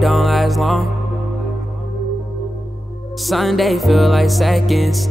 Don't last long. Sunday feel like seconds.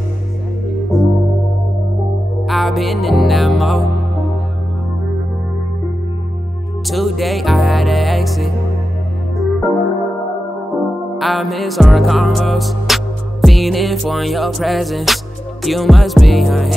I've been in that mode. Today I had to exit. I miss our convos. Feeling for your presence. You must be an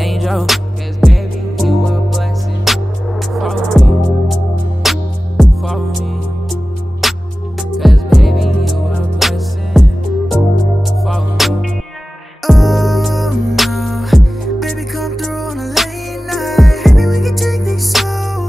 come through on a late night. Maybe we can take things slow.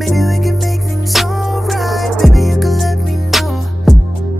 Maybe we can make things alright. You can let me know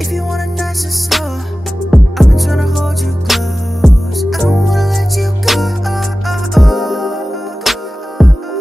if you want it nice and slow. I've been trying to hold you close. I don't wanna let you go.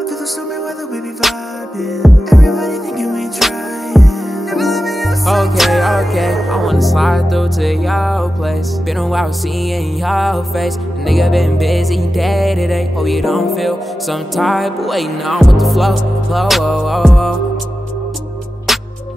Through the stormy weather, we be vibing. Everybody thinking we trying. Never let me outside. Okay, okay, I wanna slide through to your place. Been a while seeing your face. Nigga been busy day to day. Hope you don't feel some type of way. Now with the flow, flow, oh, oh, oh.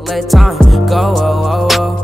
Let time go, oh, oh, oh.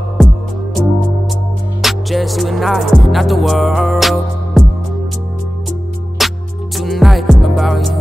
Just you and I, not the world. Tonight about you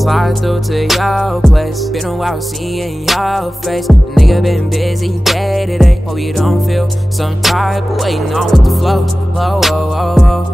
slide through to your place. Been a while seeing your face. Nigga been busy day to day. Hope you don't feel some type of way. On with the flow, low, oh, oh, oh.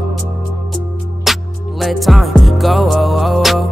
Let time go, oh, oh, oh.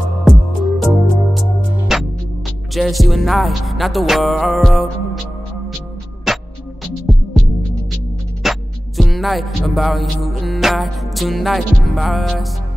Just you and I, not the world. Tonight about you and I. Tonight about us.